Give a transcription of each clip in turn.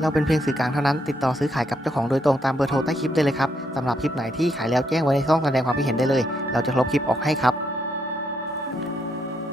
เราเป็นเพียงสื่อกลางเท่านั้น ติดต่อซื้อขายกับเจ้าของโดยตรงตามเบอร์โทรใต้คลิปได้เลยครับสำหรับคลิปไหนที่ขายแล้วแจ้งไว้ในช่องแสดงความคิดเห็นได้เลย เราจะลบคลิปออกให้ครับ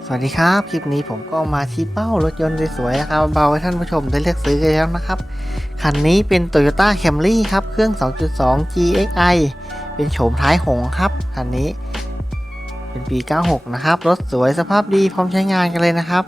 สวัสดีครับ คลิปนี้ผมก็มาชี้เป้ารถยนต์สวยๆนะครับเบาให้ท่านผู้ชมได้เลือกซื้อกันแล้วนะครับ คันนี้เป็น Toyota Camry ครับ เครื่อง 2.2 GXI เป็นโฉมท้ายหงครับ คันนี้ เป็นปี 96 นะครับ รถสวยสภาพดีพร้อมใช้งานกันเลยนะครับ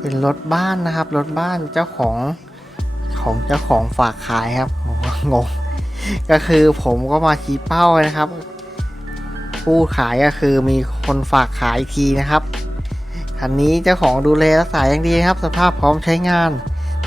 เป็นรถบ้านนะครับ รถบ้านเจ้าของ ของเจ้าของฝากขายครับงงก็คือผมก็มาชี้เป้านะครับ ผู้ขายก็คือมีคนฝากขายทีนะครับคันนี้เจ้าของดูแลรักษาอย่างดีครับ สภาพพร้อมใช้งาน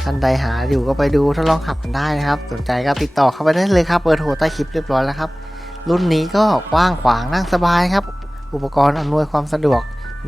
ท่านใดหาอยู่ก็ไปดูทดลองขับกันได้นะครับ สนใจก็ติดต่อเข้าไปได้เลยครับเบอร์โทรใต้คลิปเรียบร้อยแล้วครับ รุ่นนี้ก็กว้างขวางนั่งสบายครับ อุปกรณ์อำนวยความสะดวก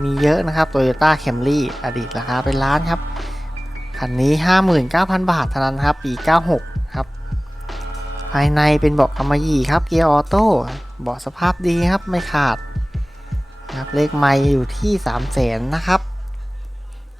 มีเยอะนะครับ Toyota Camry อดีตราคาเป็นล้านครับ คันนี้ 59,000 บาทเท่านั้นครับปี 96 ครับ ภายในเป็นเบาะกำมะหยี่ครับเกียร์ออโต้เบาะสภาพดีครับไม่ขาดนะครับเลขไมล์อยู่ที่ 3 0 0แสนนะครับ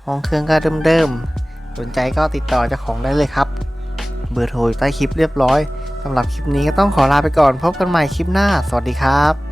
ห้องเครื่องก็เดิมๆสนใจก็ติดต่อเจ้าของได้เลยครับ เบอร์โทรใต้คลิปเรียบร้อยสำหรับคลิปนี้ก็ต้องขอลาไปก่อนพบกันใหม่คลิปหน้า สวัสดีครับ